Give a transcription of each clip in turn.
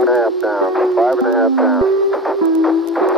and a half down, five and a half down,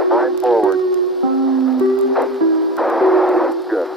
nine forward. Good.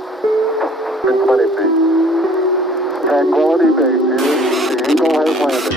In 20 feet. Tranquility Base here. The Eagle has landed.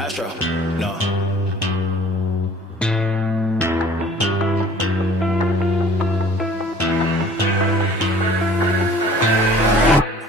Astro,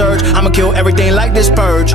surge. I'ma kill everything like this purge.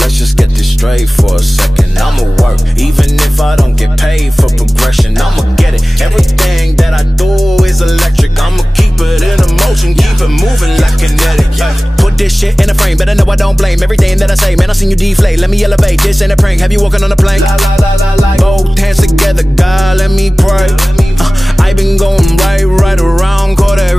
Let's just get this straight for a second. I'ma work, even if I don't get paid for progression. I'ma get it. Everything that I do is electric. I'ma keep it in a motion, keep it moving like kinetic. Yeah. Put this shit in a frame, better know I don't blame everything that I say. Man, I seen you deflate. Let me elevate. This ain't a prank. Have you walking on a la. Both hands together, God, let me pray. Uh, I been going right, right around, call that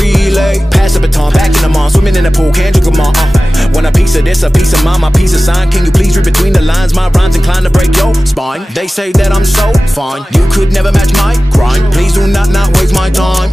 relay. Pass the baton, back in the mall, swimming in the pool, can't drink them all. Uh. Want a piece of this, a piece of mine, my piece of sign. Can you please read between the lines? My rhymes inclined to break your spine. They say that I'm so fine, you could never match my grind. Please do not not waste my time.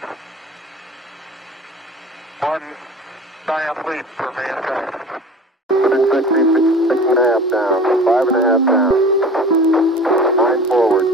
one giant leap for mankind. Within 60 feet, six and a half down, five and a half down, nine forward.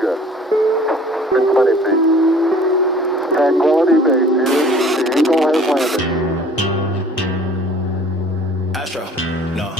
Good. In 20 feet. Tranquility Base here. The Eagle has. Astro, no.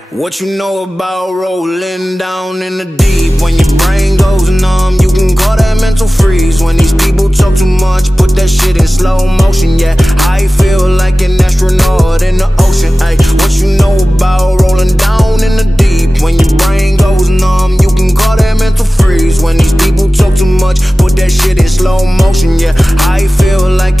What you know about rolling down in the deep? When your brain goes numb, you can call that mental freeze. When these people talk too much, put that shit in slow motion. Yeah, I feel like an astronaut in the ocean. Ay, what you know about rolling down in the deep? When your brain goes numb, you can call that mental freeze. When these people talk too much, put that shit in slow motion. Yeah, I feel like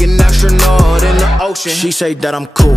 an astronaut in the ocean. She say that I'm cool.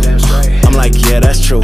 I'm like, yeah, that's true.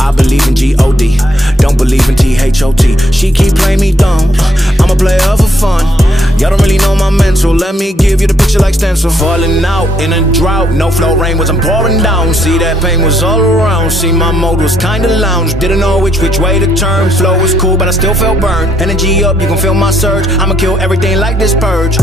I believe in G-O-D. Don't believe in T-H-O-T. She keep playing me dumb. I'm a player for fun. Y'all don't really know my mental. Let me give you the picture like stencil. Falling out in a drought. No flow rain wasn't pouring down. See that pain was all around. See my mode was kinda lounge. Didn't know which which way to turn. Flow was cool, but I still felt burned. Energy up, you can feel my surge. I'ma kill everything like this purge.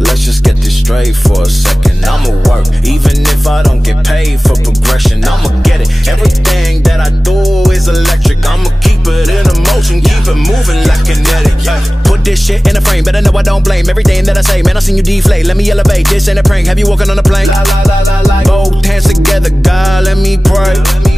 Let's just get this straight for a second. I'ma work, even if I don't get paid for progression. I'ma get it. Everything that I do is electric. I'ma keep it in a motion, keep it moving like kinetic. Yeah. Put this shit in a frame, better know I don't blame everything that I say. Man, I seen you deflate. Let me elevate. This ain't a prank. Have you walking on a plane? La, la, la, la, la. Both hands together, God, let me pray.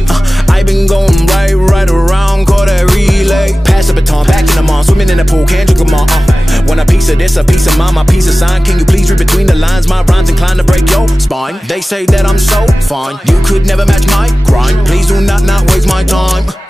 Uh, I been going right, right around, call that relay. Pass the baton, back in the mall, swimming in the pool, can't drink them all. Uh. Want a piece of this, a piece of mine, my piece of sign. Can you please read between the lines? My rhymes inclined to break your spine. They say that I'm so fine, you could never match my grind. Please do not not waste my time.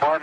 One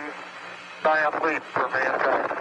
diathlete per mankind.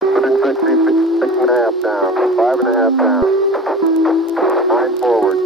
160, six and a half down, five and a half down, nine forward.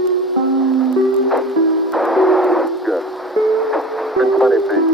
Good. In 20 feet.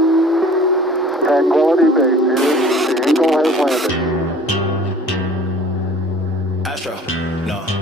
Tranquility Base here. The Eagle has landed. Astro, no.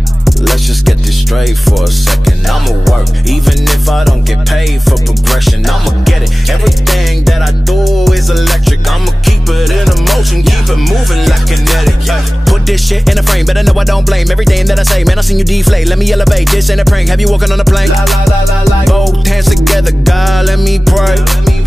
Let's just get this straight for a second. I'ma work, even if I don't get paid for progression. I'ma get it. Everything that I do is electric. I'ma keep it in a motion, keep it moving like kinetic. Yeah. Put this shit in a frame, better know I don't blame everything that I say. Man, I seen you deflate. Let me elevate. This ain't a prank. Have you walking on a plane? La, la, la, la, la. Both hands together, God, let me pray.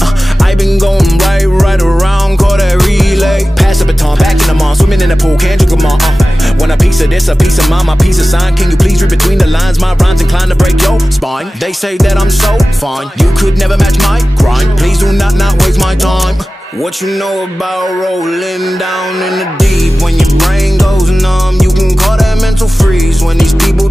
Uh, I been going right, right around, call that relay. Pass the baton, back in the mall, swimming in the pool, can't drink them all. Uh. Want a piece of this, a piece of mine, my piece of sign. Can you please read between the lines? My rhymes inclined to break your spine. They say that I'm so fine, you could never match my grind. Please do not not waste my time. What you know about rolling down in the deep? When your brain goes numb, you can call that mental freeze. When these people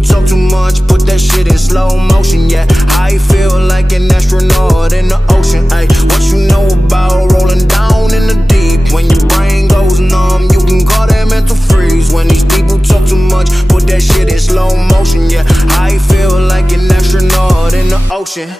talk too much, put that shit in slow motion. Yeah, I feel like an astronaut in the ocean. Ay, what you know about rolling down in the deep? When your brain goes numb, you can call that mental freeze. When these people talk too much, put that shit in slow motion. Yeah, I feel like an astronaut in the ocean.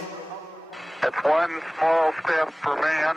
That's one small step for man,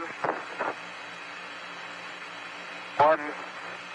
one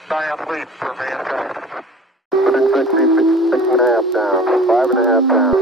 diathlete for mankind. 160, six and a half down, five and a half down,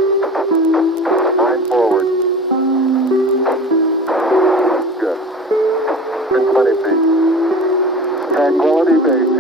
nine forward. Good. In 20 feet. Tranquility Base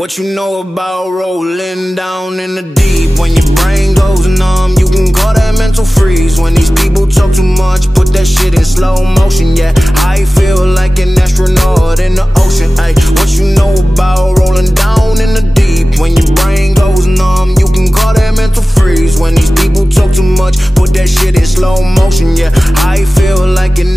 What you know about rolling down in the deep? When your brain goes numb, you can call that mental freeze. When these people talk too much, put that shit in slow motion. Yeah, I feel like an astronaut in the ocean. Ay, what you know about rolling down in the deep? When your brain goes numb, you can call that mental freeze. When these people talk too much, put that shit in slow motion. Yeah, I feel like an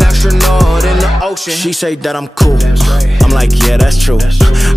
astronaut in the ocean. She say that I'm cool. I'm like, yeah, that's true.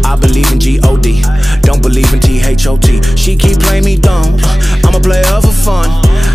I believe in G-O-D. Don't believe in T-H-O-T. She keep playing me dumb. I'm a player for fun.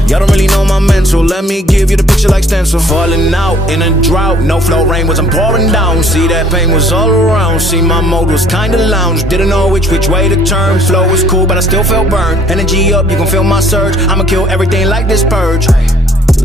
Y'all don't really know my mental. Let me give you the picture like stencil. Falling out in a drought. No flow rain was I'm pouring down. See that pain was all around. See my mode was kinda lounge. Didn't know which which way to turn. Flow was cool, but I still felt burned. Energy up, you can feel my surge. I'ma kill everything like this purge.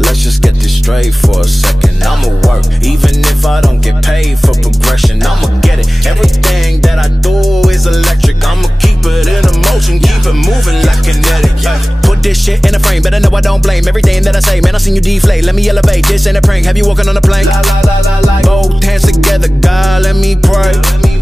Let's just get this straight for a second. I'ma work, even if I don't get paid for progression. I'ma get it. Everything that I do is electric. I'ma keep it in motion, keep it moving like kinetic. Ay, Put this shit in a frame, better know I don't blame everything that I say. Man, I seen you deflate. Let me elevate. This ain't a prank. Have you walking on a plane? La, la, la, la, la. Both hands together, God, let me pray.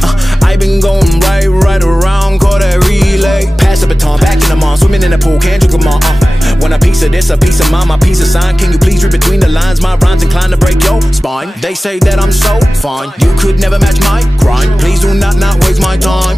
Uh, I been going right, right around, call that relay. Pass the baton, back in the mall, swimming in the pool, can't drink them all. Uh. Want a piece of this, a piece of mine, my piece of sign. Can you please read between the lines? My rhymes inclined to break your spine. They say that I'm so fine, you could never match my grind. Please do not not waste my time.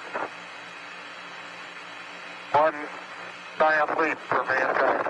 one giant leap for mankind.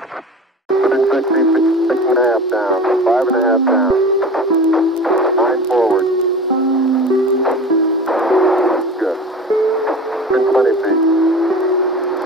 160 feet, six and a half down, five and a half down, nine forward. Good. 20 feet.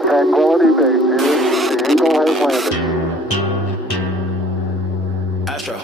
Tranquility Base here. The Eagle. Astro,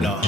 no.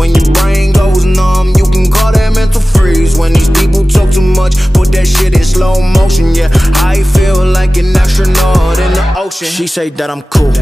When your brain goes numb, you can call that mental freeze. When these people talk too much, put that shit in slow motion Yeah, I feel like an astronaut in the ocean. She say that I'm cool,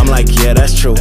I'm like, yeah, that's true.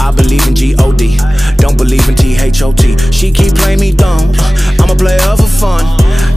I believe in G-O-D don't believe in T-H-O-T She keep playing me dumb. I'm a player for fun.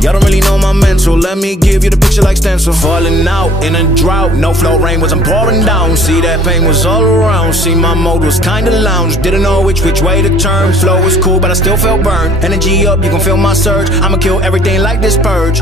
Y'all don't really know my mental. Let me give you the picture like stencil. Falling out in a drought. No flow rain was I'm pouring down. See that pain was all around. See my mode was kinda lounge. Didn't know which which way to turn Flow was cool but I still felt burned Energy up, you can feel my surge I'ma kill everything like this purge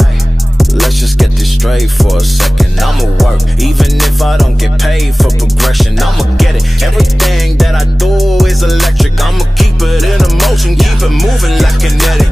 Let's just get this straight for a second. I'ma work, even if I don't get paid for progression. I'ma get it. Everything that I do is electric. I'ma keep it in a motion, keep it moving like kinetic.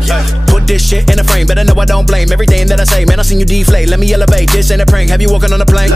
Put this shit in a frame, better know I don't blame everything that I say. Man, I seen you deflate. Let me elevate. This ain't a prank. Have you walking on a plane?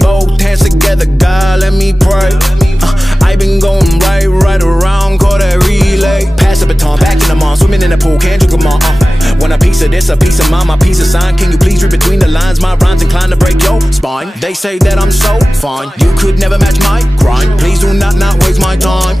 Both hands together, God, let me pray. Uh, I been going right, right around, call that relay. Pass the baton, back in the mall, swimming in the pool, can't drink them all. Uh, want a piece of this, a piece of mine, my piece of sign. Can you please read between the lines? My rhymes inclined to break your spine. They say that I'm so fine, you could never match my grind. Please do not not waste my time.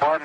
one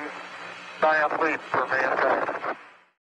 giant leap for mankind.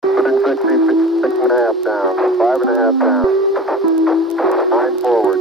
160 feet, six and a half down, five and a half down, nine forward.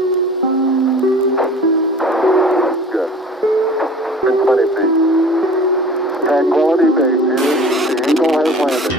Good. 20 feet. Tranquility Base here. The Eagle has landed.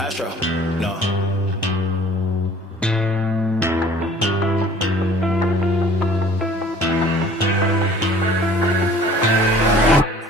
Astro, no.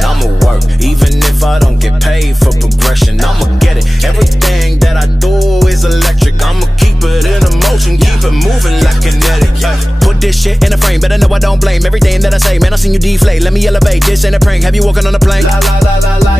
I'ma work, even if I don't get paid for progression. I'ma get it. Everything that I do is electric. I'ma keep it in a motion, keep it moving like kinetic. Put this shit in a frame, better know I don't blame everything that I say. Man, I seen you deflate. Let me elevate. This ain't a prank. Have you walking on a plane?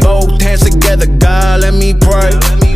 Both hands together, God, let me pray.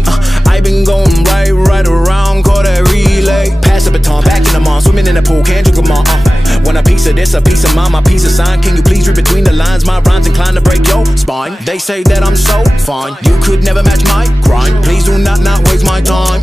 Uh, I been going right, right around, call that relay. Pass the baton, back in the mall, swimming in the pool, can't drink them all. Uh, want a piece of this, a piece of mine, my piece of sign. Can you please read between the lines? My rhymes inclined to break your spine. They say that I'm so fine, you could never match my grind. Please do not not waste my time.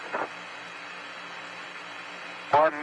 one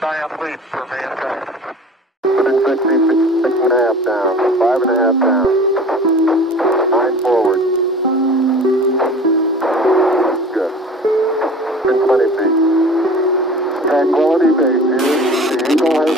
giant leap for mankind. 160, six and a half down, five and a half down, nine forward. Good. In 20 feet. Tranquility Base here. The Eagle has.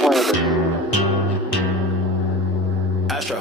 Astro,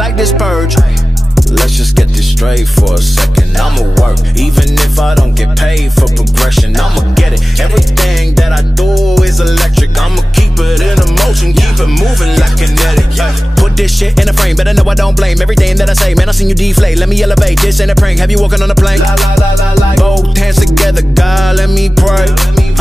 like this purge. Let's just get this straight for a second. I'ma work, even if I don't get paid for progression. I'ma get it. Everything that I do is electric. I'ma keep it in a motion, keep it moving like kinetic. Yeah. Put this shit in a frame, better know I don't blame everything that I say. Man, I seen you deflate. Let me elevate. This ain't a prank. Have you walking on a plane? La, la, la, la, la. Both hands together, God, let me pray.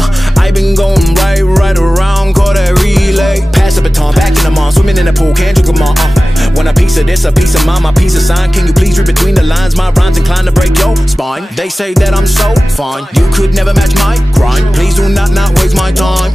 Uh, I been going right, right around, call that relay. Pass the baton, back in the mall, swimming in the pool, can't drink them all. Uh. Want a piece of this, a piece of mine, my piece of sign. Can you please read between the lines? My rhymes inclined to break your spine. They say that I'm so fine, you could never match my grind. Please do not not waste my time.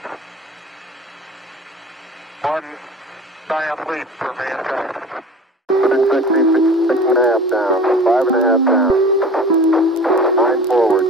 one giant leap for mankind. 160, six and a half down, five and a half down, nine forward.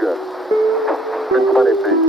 Good. In 20 feet.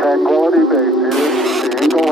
Tranquility Base here. The Eagle.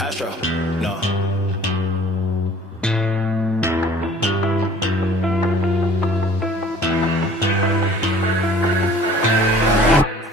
Astro, no.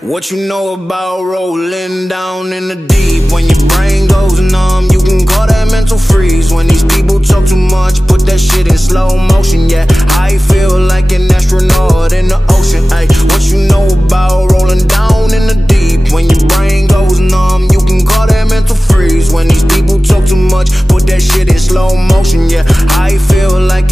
What you know about rolling down in the deep? When your brain goes numb, you can call that mental freeze. When these people talk too much, put that shit in slow motion. Yeah, I feel like an astronaut in the ocean. Ay, what you know about rolling down in the deep? When your brain goes numb, you can call that mental freeze. When these people talk too much, put that shit in slow motion. Yeah, I feel like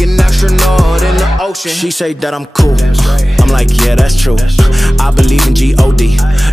an astronaut in the ocean. She say that I'm cool. I'm like, yeah, that's true. I believe in G-O-D.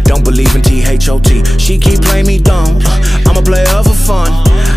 Don't believe in T-H-O-T. She keep playing me dumb. I'm a player for fun.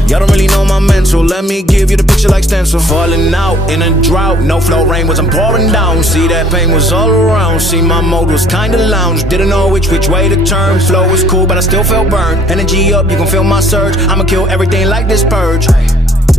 Y'all don't really know my mental. Let me give you the picture like stencil. Falling out in a drought. No flow rain was I'm pouring down. See that pain was all around. See my mode was kinda lounge. Didn't know which which way to turn. Flow was cool, but I still felt burned. Energy up, you can feel my surge. I'ma kill everything like this purge.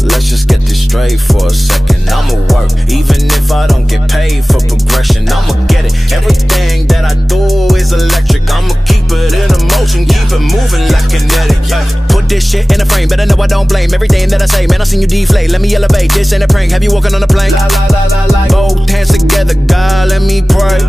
Let's just get this straight for a second. I'ma work, even if I don't get paid for progression. I'ma get it. Everything that I do is electric. I'ma keep it in a motion, keep it moving like kinetic. Yeah. Put this shit in a frame, better know I don't blame everything that I say. Man, I seen you deflate. Let me elevate. This ain't a prank. Have you walking on a la. Both hands together, God, let me pray.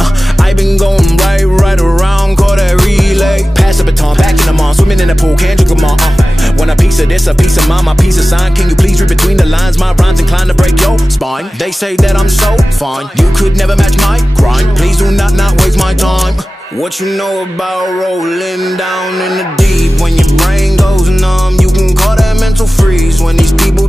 Uh, I been going right, right around, call that relay. Pass the baton, back in the mall, swimming in the pool, can't drink them all. Uh. Want a piece of this, a piece of mine, my piece of sign. Can you please read between the lines? My rhymes inclined to break your spine. They say that I'm so fine, you could never match my grind. Please do not not waste my time. What you know about rolling down in the deep? When your brain goes numb, you can call that mental freeze. When these people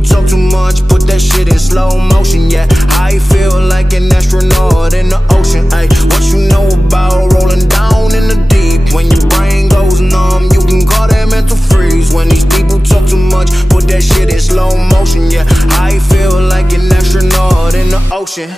talk too much, put that shit in slow motion. Yeah, I feel like an astronaut in the ocean. Ay, what you know about rolling down in the deep? When your brain goes numb, you can call that mental freeze. When these people talk too much, put that shit in slow motion. Yeah, I feel like an astronaut in the ocean.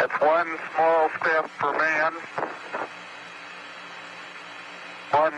It's one small step for man one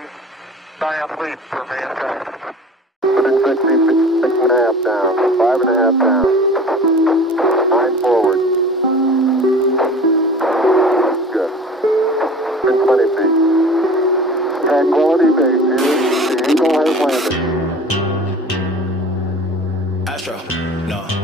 giant leap for mankind. Within 60 feet, six and a half down, five and a half down, nine forward. Good. Within 20 feet. Tranquility Base here. The Eagle has. Astro, no.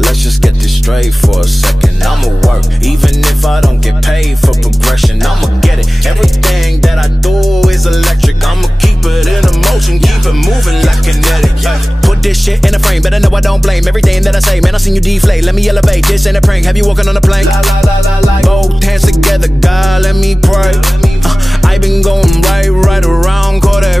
Get this straight for a second. I'ma work, even if I don't get paid for progression. I'ma get it. Everything that I do is electric. I'ma keep it in a motion, keep it moving like kinetic. Yeah. Put this shit in a frame, better know I don't blame everything that I say. Man, I seen you deflate. Let me elevate. This ain't a prank. Have you walking on a plane? La, la, la, la, la. Both hands together, God, let me pray. Uh, I been going right, right around, call that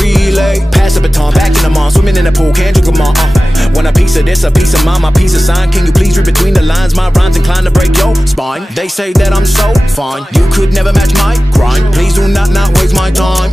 relay. Pass the baton, back in the mall, swimming in the pool, can't drink them all. Uh. Want a piece of this, a piece of mine, my piece of sign. Can you please read between the lines? My rhymes inclined to break your spine. They say that I'm so fine, you could never match my grind. Please do not not waste my time.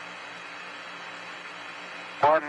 one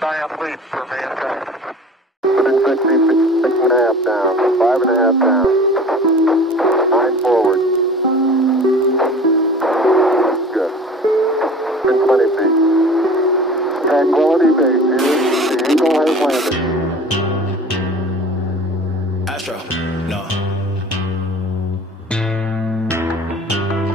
giant leap for mankind. 60 feet, six and a half down, five and a half down,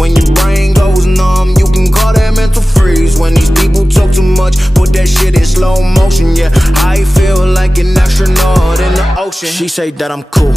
When your brain goes numb, you can call that mental freeze. When these people talk too much, put that shit in slow motion. Yeah, I feel like an astronaut in the ocean. She say that I'm cool.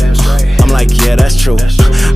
I'm like, yeah, that's true.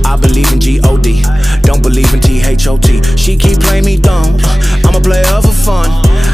I believe in G-O-D. Don't believe in T-H-O-T. She keep playing me dumb. I'm a player for fun.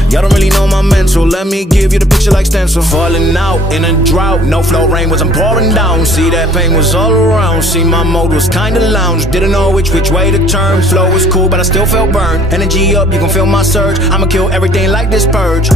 Y'all don't really know my mental. Let me give you the picture like stencil. Falling out in a drought. No flow rain was I'm pouring down. See that pain was all around. See my mode was kinda lounge. Didn't know which which way to turn. Flow was cool, but I still felt burned. Energy up, you can feel my surge. I'ma kill everything like this purge.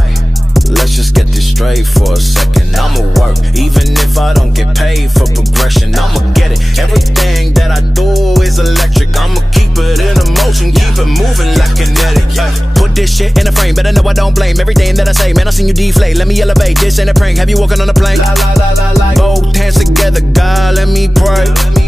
Let's just get this straight for a second. I'ma work, even if I don't get paid for progression. I'ma get it. Everything that I do is electric. I'ma keep it in a motion, keep it moving like kinetic. Ay, Put this shit in a frame, better know I don't blame everything that I say. Man, I seen you deflate. Let me elevate. This ain't a prank. Have you walking on a plane? La, la, la, la, la. Both hands together, God, let me pray.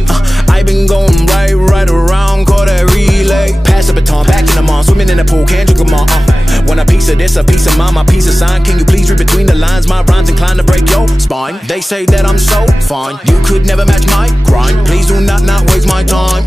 I been going right, right around, call that relay. Pass the baton, back in the mall, swimming in the pool, can't drink them all. Uh. Want a piece of this, a piece of mine, my piece of sign. Can you please read between the lines? My rhymes inclined to break your spine. They say that I'm so fine, you could never match my grind. Please do not not waste my time.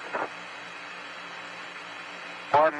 one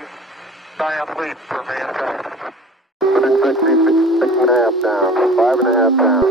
giant leap for mankind. 160, six and a half down, five and a half down,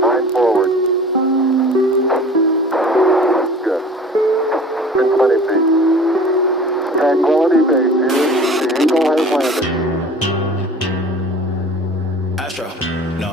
nine forward. Good. 20 feet. Tranquility Base here. The Eagle. Astro, no.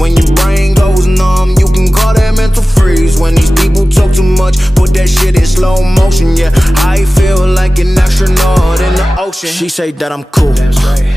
When your brain goes numb, you can call that mental freeze. When these people talk too much, put that shit in slow motion Yeah, I feel like an astronaut in the ocean. She say that I'm cool,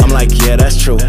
I'm like, yeah, that's true.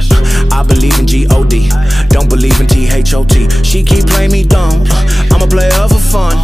I believe in G-O-D don't believe in T-H-O-T She keep playing me dumb. I'm a player for fun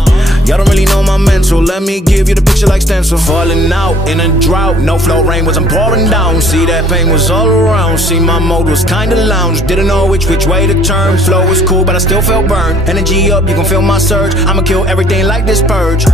Y'all don't really know my mental. Let me give you the picture like stencil. Falling out in a drought. No flow rain was I'm pouring down. See that pain was all around. See my mode was kinda lounge. Didn't know which which way to turn. Flow was cool but I still felt burned. Energy up, you can feel my surge. I'ma kill everything like this purge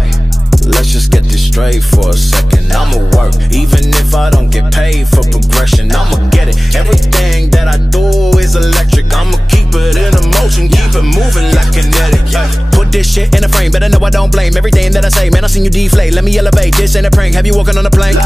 Let's just get this straight for a second. I'ma work, even if I don't get paid for progression. I'ma get it. Everything that I do is electric. I'ma keep it in a motion, keep it moving like kinetic. yeah. Put this shit in a frame, better know I don't blame everything that I say. Man, I seen you deflate. Let me elevate. This ain't a prank. Have you walking on a plane?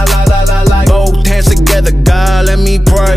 Both hands together, God, let me pray.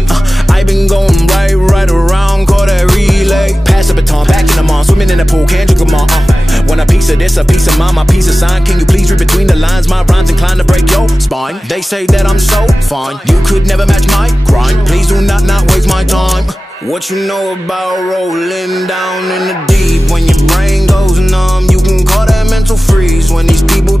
Uh, I been going right, right around, call that relay. Pass the baton, back in the mall, swimming in the pool, can't drink them all. Uh, want a piece of this, a piece of mine, my piece of sign. Can you please read between the lines? My rhymes inclined to break your spine. They say that I'm so fine, you could never match my grind. Please do not not waste my time. What you know about rolling down in the deep When your brain goes numb, you can call that mental freeze When these people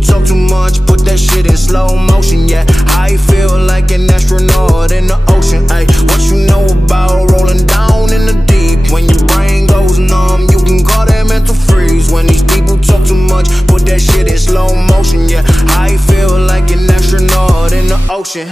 talk too much, put that shit in slow motion Yeah, I feel like an astronaut in the ocean Ay, What you know about rolling down in the deep When your brain goes numb, you can call that mental freeze When these people talk too much, put that shit in slow motion Yeah, I feel like an astronaut in the ocean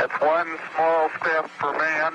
It's one small step for man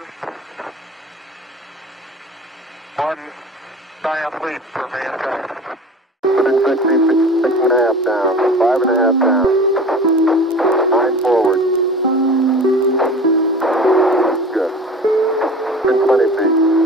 one giant leap for mankind. 160, six and a half down, five and a half down, nine forward. Good. In 20 feet.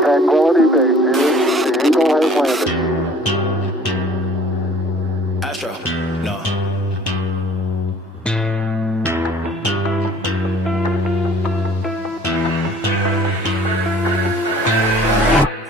Tranquility Base here. The Eagle has landed. Astro, no.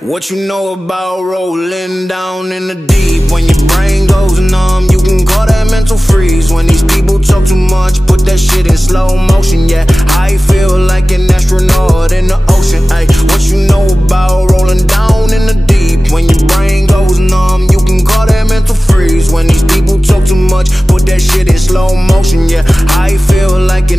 What you know about rolling down in the deep When your brain goes numb, you can call that mental freeze When these people talk too much, put that shit in slow motion Yeah, I feel like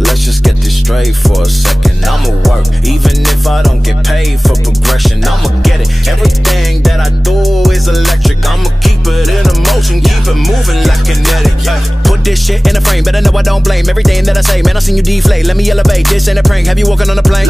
Let's just get this straight for a second. I'ma work, even if I don't get paid for progression. I'ma get it. Everything that I do is electric. I'ma keep it in a motion, keep it moving like kinetic. Put this shit in a frame, better know I don't blame everything that I say. Man, I seen you deflate. Let me elevate. This ain't a prank. Have you walking on a plane?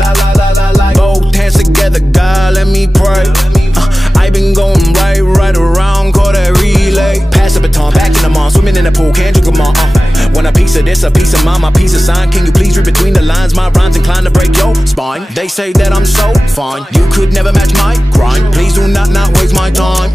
Both hands together, God, let me pray. Uh, I been going right, right around, call that relay. Pass the baton, back in the mall, swimming in the pool, can't drink them all. Uh, want a piece of this, a piece of mine, my piece of sign. Can you please read between the lines? My rhymes inclined to break your spine. They say that I'm so fine, you could never match my grind. Please do not not waste my time.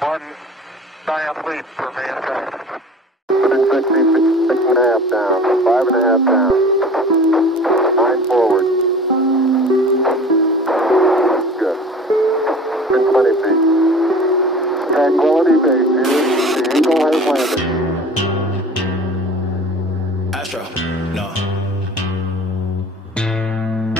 one giant leap for mankind. 160, six and a half down, five and a half down, nine forward. Good. In 20 feet. Tranquility Base here. The Eagle has landed.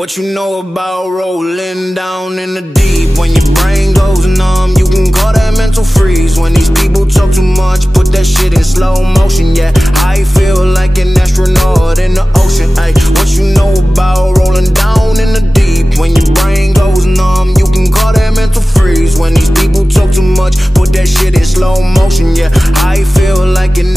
What you know about rolling down in the deep? When your brain goes numb, can call that mental freeze. When these people talk too much, put that shit in slow motion. Yeah, I feel like an astronaut in the ocean. Ay, what you know about rolling down in the deep? When your brain goes numb, you can call that mental freeze. When these people talk too much, put that shit in slow motion. Yeah, I feel like an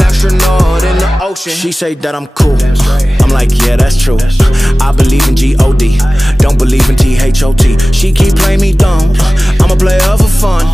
astronaut in the ocean. She say that I'm cool. I'm like, yeah, that's true. I believe in G-O-D. Don't believe in T-H-O-T. She keep playing me dumb. I'm a player for fun.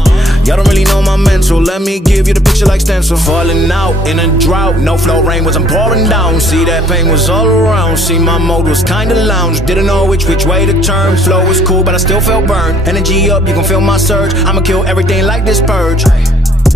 Y'all don't really know my mental. Let me give you the picture like stencil. Falling out in a drought. No flow rain was I'm pouring down. See that pain was all around. See my mode was kinda lounge. Didn't know which which way to turn. Flow was cool, but I still felt burned. Energy up, you can feel my surge. I'ma kill everything like this purge.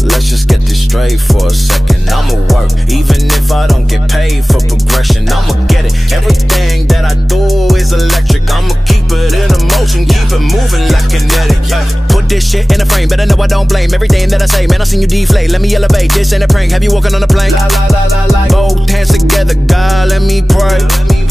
Let's just get this straight for a second. I'ma work, even if I don't get paid for progression. I'ma get it. Everything that I do is electric. I'ma keep it in motion, keep it moving like kinetic. Ay, Put this shit in a frame, better know I don't blame everything that I say. Man, I seen you deflate. Let me elevate. This ain't a prank. Have you walking on a plane? Both hands together, God, let me pray.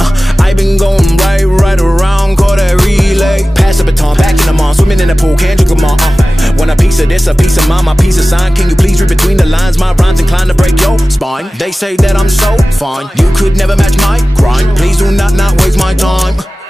Uh, I been going right, right around, call that relay. Pass the baton, back in the mall, swimming in the pool, can't drink them all. Uh. Want a piece of this, a piece of mine, my piece of sign. Can you please read between the lines? My rhymes inclined to break your spine. They say that I'm so fine, you could never match my grind. Please do not not waste my time.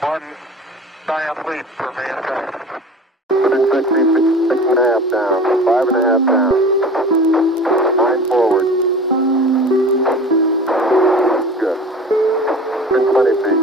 one leap for mankind. 160, six and a half down, five and a half down, nine forward. Good. In 20 feet.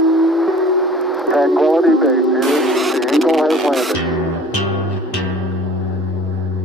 Tranquility Base here. The Eagle has landed.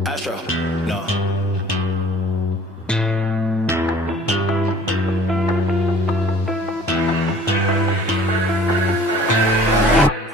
Astro, no.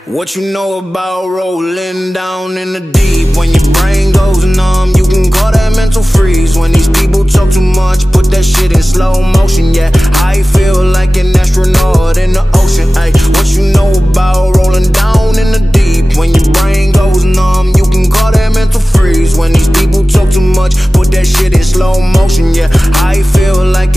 What you know about rolling down in the deep? When your brain goes numb, you can call that mental freeze. When these people talk too much, put that shit in slow motion. Yeah, I feel like an astronaut in the ocean. Ay, what you know about rolling down in the deep? When your brain goes numb, you can call that mental freeze. When these people talk too much, put that shit in slow motion. Yeah, I feel like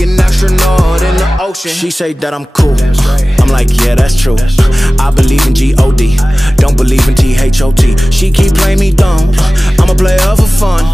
an astronaut in the ocean. She say that I'm cool. I'm like, yeah, that's true. I believe in G-O-D. Don't believe in T-H-O-T. She keep playing me dumb. I'm a player for fun.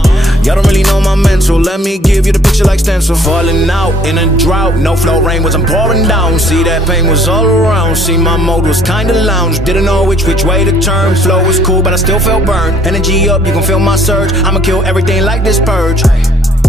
Y'all don't really know my mental. Let me give you the picture like stencil. Falling out in a drought. No flow rain was I'm pouring down. See that pain was all around. See my mode was kinda lounge. Didn't know which which way to turn. Flow was cool, but I still felt burned. Energy up, you can feel my surge. I'ma kill everything like this purge.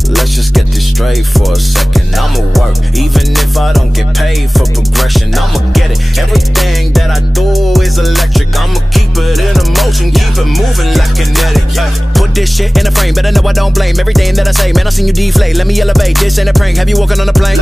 Let's just get this straight for a second. I'ma work, even if I don't get paid for progression. I'ma get it. Everything that I do is electric. I'ma keep it in a motion, keep it moving like kinetic. Put this shit in a frame, better know I don't blame everything that I say. Man, I seen you deflate. Let me elevate. This ain't a prank. Have you walking on a plane?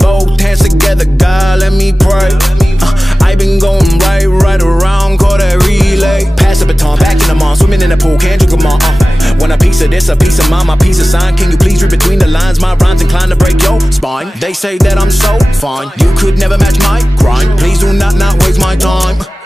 Both hands together, God, let me pray. Uh, I been going right, right around, call that relay. Pass the baton, back in the mall, swimming in the pool, can't drink them all. Uh. Want a piece of this, a piece of mine, my piece of sign. Can you please read between the lines? My rhymes inclined to break your spine. They say that I'm so fine, you could never match my grind. Please do not not waste my time.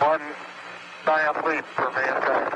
one giant leap for mankind.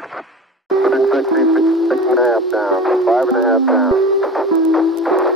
160, six and a half down, five and a half down,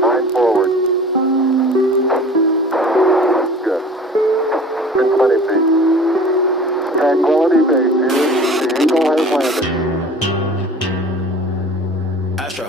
nine forward. Good. 20 feet. Tranquility Base here. The Eagle. Astro,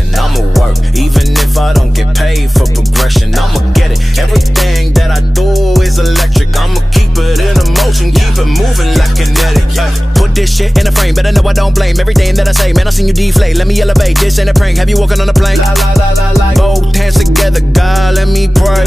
I'ma work, even if I don't get paid for progression. I'ma get it. Everything that I do is electric. I'ma keep it in motion, keep it moving like kinetic. Put this shit in a frame, better know I don't blame everything that I say. Man, I seen you deflate. Let me elevate. This ain't a prank. Have you walking on a plane? La, la, la, la, la. Both hands together, God, let me pray.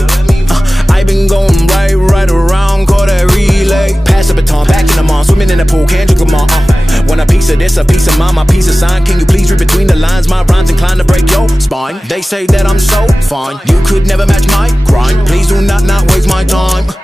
Uh, I been going right, right around, call that relay. Pass the baton, back in the mall, swimming in the pool, can't drink them all. Uh. Want a piece of this, a piece of mine, my piece of sign. Can you please read between the lines? My rhymes inclined to break your spine. They say that I'm so fine, you could never match my grind. Please do not not waste my time.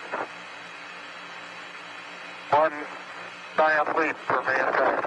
one giant leap for mankind.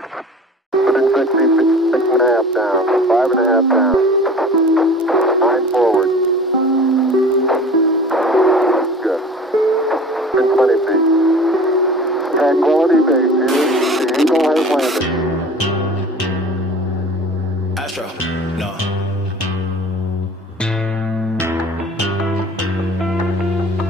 160, six and a half down, five and a half down, nine forward. Good. 20 feet. Tranquility Base here. The Eagle has. Astro,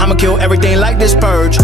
I'ma kill everything like this purge.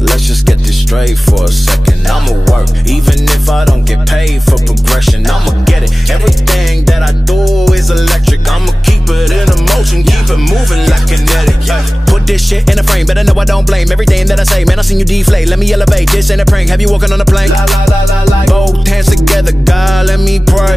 Let's just get this straight for a second. I'ma work, even if I don't get paid for progression. I'ma get it. Everything that I do is electric. I'ma keep it in a motion, keep it moving like kinetic. Yeah. Put this shit in a frame, better know I don't blame everything that I say. Man, I seen you deflate. Let me elevate. This ain't a prank. Have you walking on a plane? La, la, la, la, la. Both hands together, God, let me pray.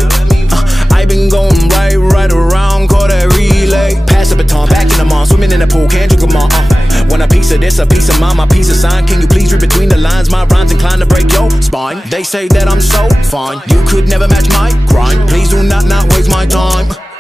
Uh, I been going right, right around, call that relay. Pass the baton, back in the mall, swimming in the pool, can't drink them all. Uh. Want a piece of this, a piece of mine, my piece of sign. Can you please read between the lines? My rhymes inclined to break your spine. They say that I'm so fine, you could never match my grind. Please do not not waste my time.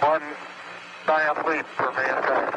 one giant leap for mankind.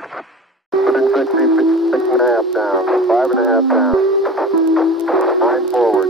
160 six and a half down, five and a half down, nine forward.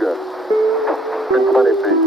Good. In 20 feet.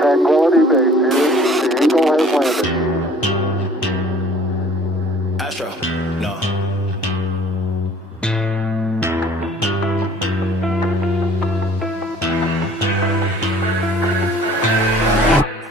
Tranquility Base here. The Eagle has landed. Astro, no.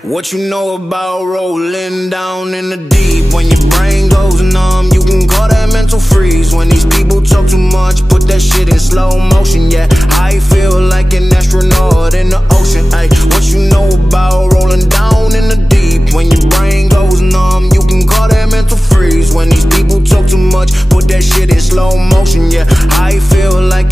What you know about rolling down in the deep? When your brain goes numb, you can call that mental freeze. When these people talk too much, put that shit in slow motion. Yeah, I feel like an astronaut in the ocean. Ay, what you know about rolling down in the deep? When your brain goes numb, you can call that mental freeze. When these people talk too much, put that shit in slow motion. Yeah, I feel like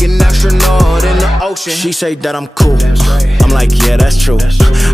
an astronaut in the ocean. She say that I'm cool. I'm like, yeah, that's true.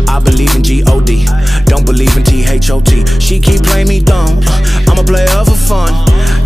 I believe in G-O-D. Don't believe in T-H-O-T. She keep playing me dumb. I'm a player for fun.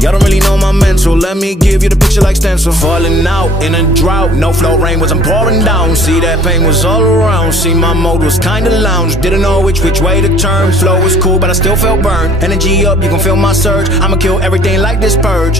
Y'all don't really know my mental. Let me give you the picture like stencil. Falling out in a drought. No flow rain was I'm pouring down. See that pain was all around. See my mode was kinda lounge. Didn't know which which way to turn. Flow was cool, but I still felt burned. Energy up, you can feel my surge. I'ma kill everything like this purge.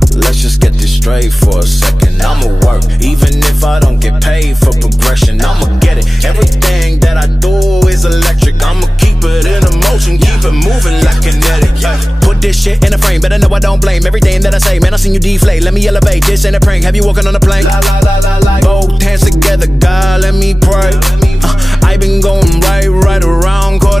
Let's just get this straight for a second. I'ma work, even if I don't get paid for progression. I'ma get it. Everything that I do is electric. I'ma keep it in a motion, keep it moving like kinetic. Yeah. Put this shit in a frame, better know I don't blame everything that I say. Man, I seen you deflate. Let me elevate. This ain't a prank. Have you walking on a plane? La, la, la, la, la. Both hands together, God, let me pray. Uh, I been going right, right around, call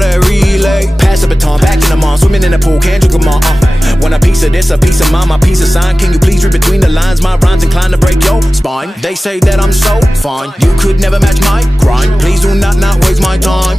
that relay. Pass the baton, back in the mall, swimming in the pool, can't drink them all. Uh. Want a piece of this, a piece of mine, my piece of sign. Can you please read between the lines? My rhymes inclined to break your spine. They say that I'm so fine, you could never match my grind. Please do not not waste my time.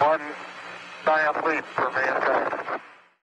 one giant leap for.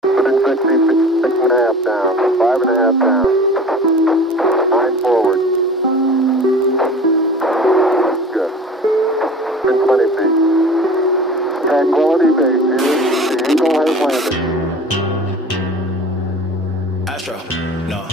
160 feet, six and a half down, five and a half down, nine forward. Good. In 20 feet. Tranquility Base here. The. Astro, no.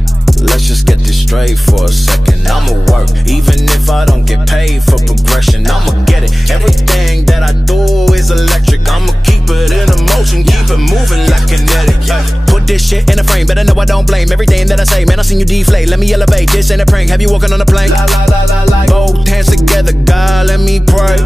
Let's just get this straight for a second. I'ma work, even if I don't get paid for progression. I'ma get it. Everything that I do is electric. I'ma keep it in a motion, keep it moving like kinetic. Put this shit in a frame, better know I don't blame everything that I say. Man, I seen you deflate. Let me elevate. This ain't a prank. Have you walking on a plane? La, la, la, la, la. Both hands together, God, let me pray.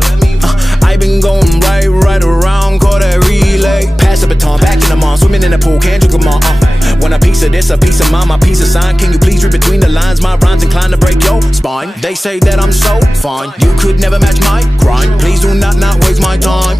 Uh, I been going right, right around, call that relay. Pass the baton, back in the mall, swimming in the pool, can't drink them all. Uh. Want a piece of this, a piece of mine, my piece of sign. Can you please read between the lines? My rhymes inclined to break your spine. They say that I'm so fine, you could never match my grind. Please do not not waste my time.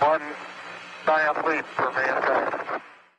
one leap for mankind.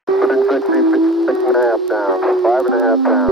160, six and a half down, five and a half down,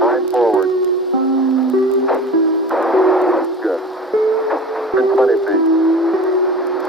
nine forward. Good. 20 feet.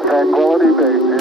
Tranquility Base here.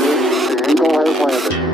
The Eagle has landed.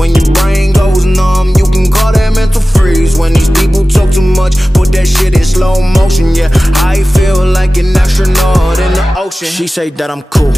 When your brain goes numb, you can call that mental freeze. When these people talk too much, put that shit in slow motion. Yeah, I feel like an astronaut in the ocean. She say that I'm cool.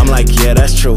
I'm like, yeah, that's true.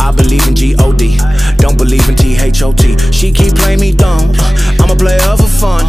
I believe in G-O-D. Don't believe in T-H-O-T. She keep playing me dumb. I'm a player for fun.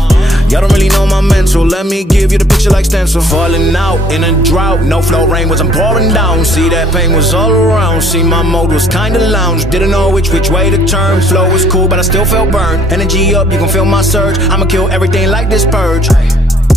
Y'all don't really know my mental. Let me give you the picture like stencil. Falling out in a drought. No flow rain was I'm pouring down. See that pain was all around. See my mode was kinda lounge. Didn't know which which way to turn. Flow was cool, but I still felt burned. Energy up, you can feel my surge. I'ma kill everything like this purge.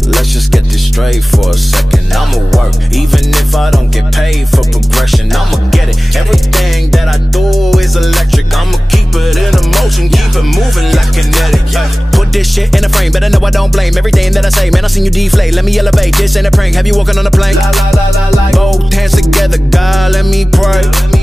Let's just get this straight for a second. I'ma work, even if I don't get paid for progression. I'ma get it. Everything that I do is electric. I'ma keep it in a motion, keep it moving like kinetic. Yeah. Put this shit in a frame, better know I don't blame everything that I say. Man, I seen you deflate. Let me elevate. This ain't a prank. Have you walking on a plane? La, la, la, la, la. Both hands together, God, let me pray.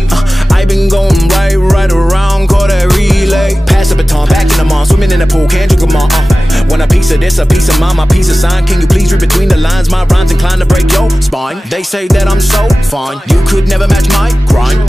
Uh, I been going right, right around, call that relay. Pass the baton, back in the mall, swimming in the pool, can't drink them all. Uh. Want a piece of this, a piece of mine, my piece of sign. Can you please read between the lines? My rhymes inclined to break your spine. They say that I'm so fine, you could never match my grind.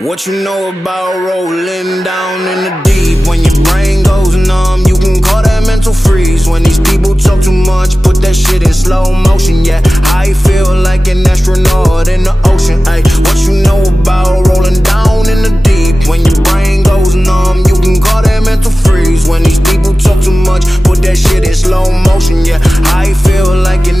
What you know about rolling down in the deep? When your brain goes numb, you can call that mental freeze. When these people talk too much, put that shit in slow motion. Yeah, I feel like an astronaut in the ocean. Ay, what you know about rolling down in the deep? When your brain goes numb, you can call that mental freeze. When these people talk too much, put that shit in slow motion. Yeah, I feel like an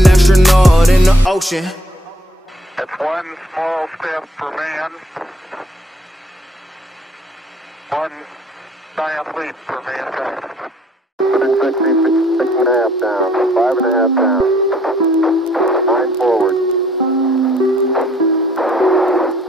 astronaut in the ocean. It's one small step for man, one giant leap for mankind. 160, six and a half down, five and a half down, nine forward.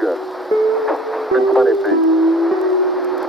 Good. 20 feet.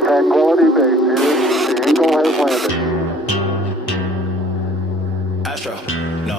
Tranquility Base here. The Eagle has landed. Astro, no.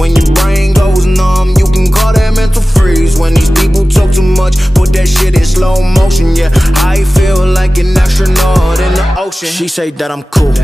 When your brain goes numb, you can call that mental freeze. When these people talk too much, put that shit in slow motion. Yeah, I feel like an astronaut in the ocean. She say that I'm cool.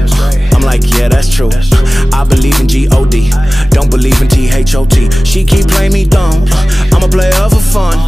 I'm like, yeah, that's true. I believe in G-O-D. Don't believe in T-H-O-T. She keep playing me dumb. I'm a player for fun.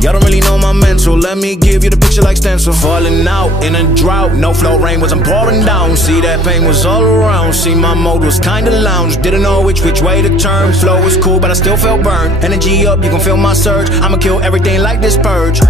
Y'all don't really know my mental. Let me give you the picture like stencil. Falling out in a drought. No flow rain was I'm pouring down. See that pain was all around. See my mode was kinda lounge. Didn't know which which way to turn. Flow was cool, but I still felt burned. Energy up, you can feel my surge. I'ma kill everything like this purge.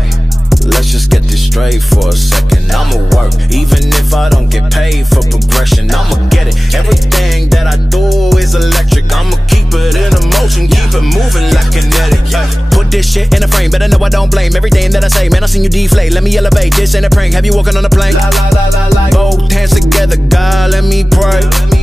Let's just get this straight for a second. I'ma work, even if I don't get paid for progression. I'ma get it. Everything that I do is electric. I'ma keep it in a motion, keep it moving like kinetic. Yeah. Put this shit in a frame, better know I don't blame everything that I say. Man, I seen you deflate. Let me elevate. This ain't a prank. Have you walking on a plane? La, la, la, la, la. Both hands together, God, let me pray.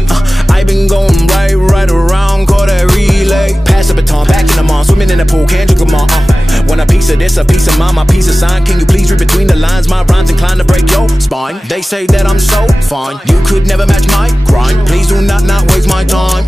Uh, I been going right, right around, call that relay. Pass the baton, back in the mall, swimming in the pool, can't drink them all. Uh. Want a piece of this, a piece of mine, my piece of sign. Can you please read between the lines? My rhymes inclined to break your spine. They say that I'm so fine, you could never match my grind. Please do not not waste my time.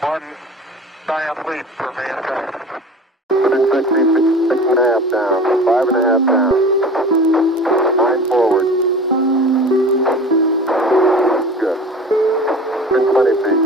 one giant leap for mankind. 160, six and a half down, five and a half down, nine forward. Good. In 20 feet.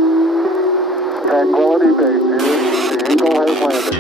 Tranquility Base here. The Eagle has landed.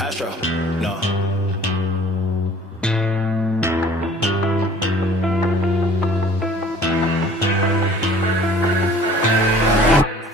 Astro, no.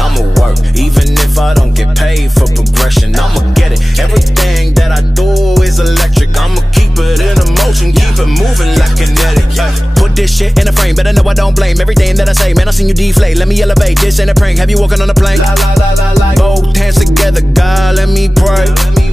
I'ma work, even if I don't get paid for progression. I'ma get it. Everything that I do is electric. I'ma keep it in a motion, keep it moving like kinetic. Put this shit in a frame, better know I don't blame everything that I say. Man, I seen you deflate. Let me elevate. This ain't a prank. Have you walking on a plane? Both hands together, God, let me pray.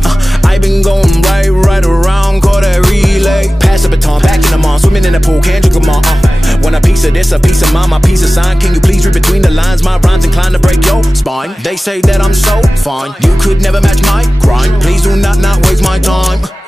Uh, I been going right, right around, call that relay. Pass the baton, back in the mall, swimming in the pool, can't drink them all. Uh. Want a piece of this, a piece of mine, my piece of sign. Can you please read between the lines? My rhymes inclined to break your spine. They say that I'm so fine, you could never match my grind. Please do not not waste my time.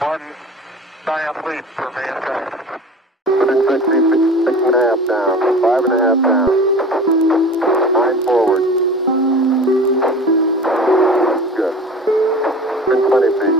one giant leap for. 160, six and a half down, five and a half down, nine forward. Good. In 20 feet.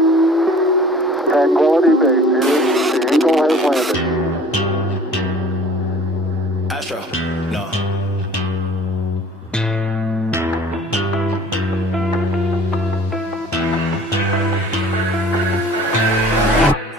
Tranquility Base here. The Eagle. Astro,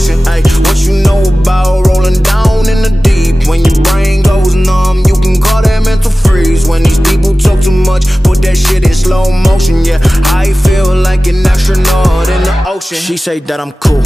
ocean. Ay, what you know about rolling down in the deep? When your brain goes numb, you can call that mental freeze. When these people talk too much, put that shit in slow motion. Yeah, I feel like an astronaut in the ocean. She say that I'm cool.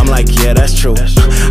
I'm like, yeah, that's true.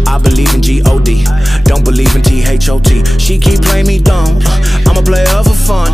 I believe in G-O-D. Don't believe in T-H-O-T. She keep playing me dumb. I'm a player for fun.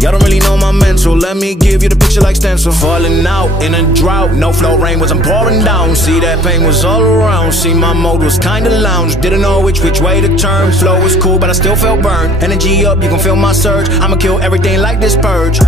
Y'all don't really know my mental. Let me give you the picture like stencil. Falling out in a drought. No flow rain was I'm pouring down. See that pain was all around. See my mode was kinda lounge. Didn't know which which way to turn. Flow was cool, but I still felt burned. Energy up, you can feel my surge. I'ma kill everything like this purge.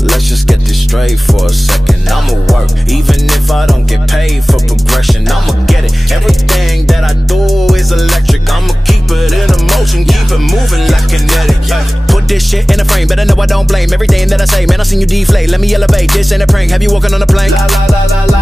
Let's just get this straight for a second. I'ma work, even if I don't get paid for progression. I'ma get it. Everything that I do is electric. I'ma keep it in a motion, keep it moving like kinetic. Ay, Put this shit in a frame, better know I don't blame everything that I say. Man, I seen you deflate. Let me elevate. This ain't a prank. Have you walking on a plane?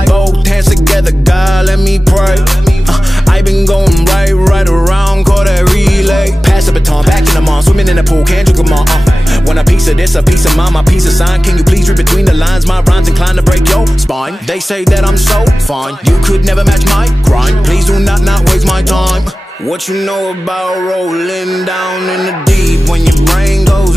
Both hands together, God, let me pray. Uh, I been going right, right around, call that relay. Pass the baton, back in the mall, swimming in the pool, can't drink them all. Uh. Want a piece of this, a piece of mine, my piece of sign. Can you please read between the lines? My rhymes inclined to break your spine. They say that I'm so fine, you could never match my grind. Please do not not waste my time. What you know about rolling down in the deep? When your brain goes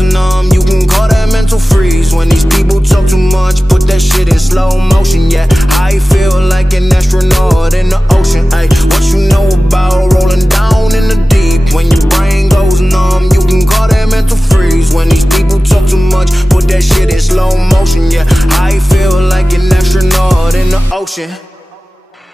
numb, you can call that mental freeze. When these people talk too much, put that shit in slow motion. Yeah, I feel like an astronaut in the ocean. What you know about rolling down in the deep? When your brain goes numb, you can call that mental freeze. When these people talk too much, put that shit in slow motion. Yeah, I feel like an astronaut in the ocean.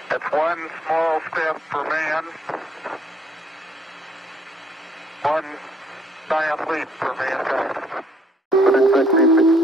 That's one small step for man, one giant leap for mankind. Within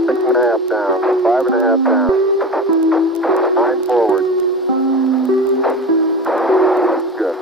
six and a half down, five and a half down, nine forward. Good.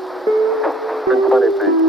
20 feet.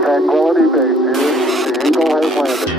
Tranquility Base here. The Eagle has landed.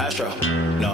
Astro, no.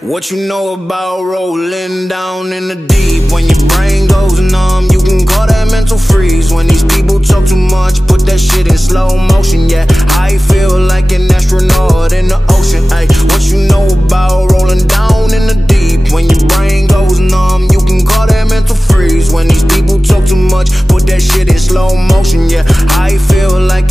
What you know about rolling down in the deep? When your brain goes numb, you can call that mental freeze. When these people talk too much, put that shit in slow motion. Yeah, I feel like an astronaut in the ocean. Ay, what you know about rolling down in the deep? When your brain goes numb, you can call that mental freeze. When these people talk too much, put that shit in slow motion. Yeah, I feel like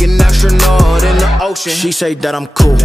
an astronaut in the ocean. She say that I'm cool.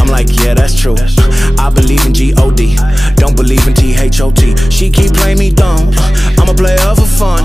I'm like, yeah, that's true. I believe in G-O-D. Don't believe in T-H-O-T. She keep playing me dumb. I'm a player for fun.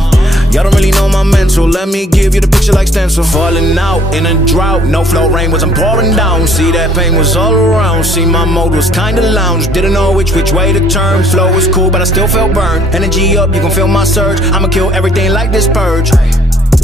Y'all don't really know my mental. Let me give you the picture like stencil. Falling out in a drought. No flow rain was I'm pouring down. See that pain was all around. See my mode was kinda lounge. Didn't know which which way to turn. Flow was cool, but I still felt burned. Energy up, you can feel my surge. I'ma kill everything like this purge.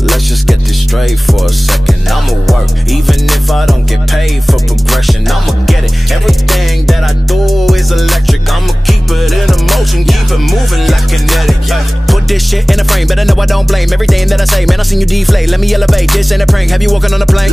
Let's just get this straight for a second. I'ma work, even if I don't get paid for progression. I'ma get it. Everything that I do is electric. I'ma keep it in a motion, keep it moving like kinetic. Ay, Put this shit in a frame, better know I don't blame everything that I say. Man, I seen you deflate. Let me elevate. This ain't a prank. Have you walking on a plane?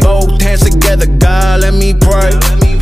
Both hands together, God, let me pray.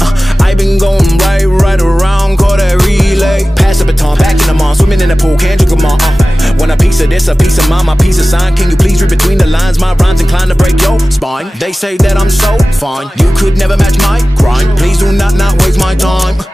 Uh, I been going right, right around, call that relay. Pass the baton, back in the mall, swimming in the pool, can't drink them all. Uh. Want a piece of this, a piece of mine, my piece of sign. Can you please read between the lines? My rhymes inclined to break your spine. They say that I'm so fine, you could never match my grind. Please do not not waste my time.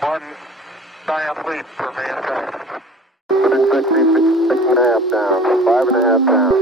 one for mankind. 160, six and a half down, five and a half down,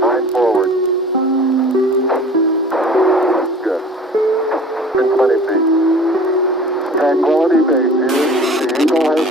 nine forward. Good. In 20 feet. Tranquility Base here. The Eagle has.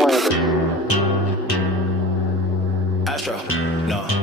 Astro, no.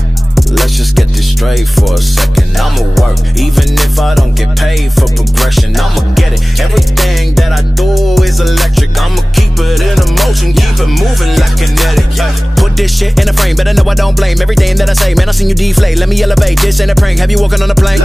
Straight for a second. I'ma work, even if I don't get paid for progression. I'ma get it. Everything that I do is electric. I'ma keep it in motion, keep it moving like kinetic. Put this shit in a frame, better know I don't blame everything that I say. Man, I seen you deflate. Let me elevate. This ain't a prank. Have you walking on a plane?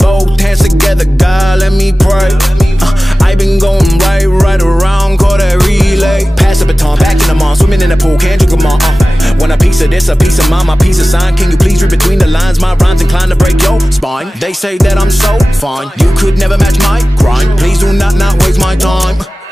Both hands together, God, let me pray. Uh, I been going right, right around, call that relay. Pass the baton, back in the mall, swimming in the pool, can't drink them all. Uh. Want a piece of this, a piece of mine, my piece of sign. Can you please read between the lines? My rhymes inclined to break your spine. They say that I'm so fine, you could never match my grind. Please do not not waste my time.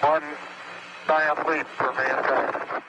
one leap for mankind.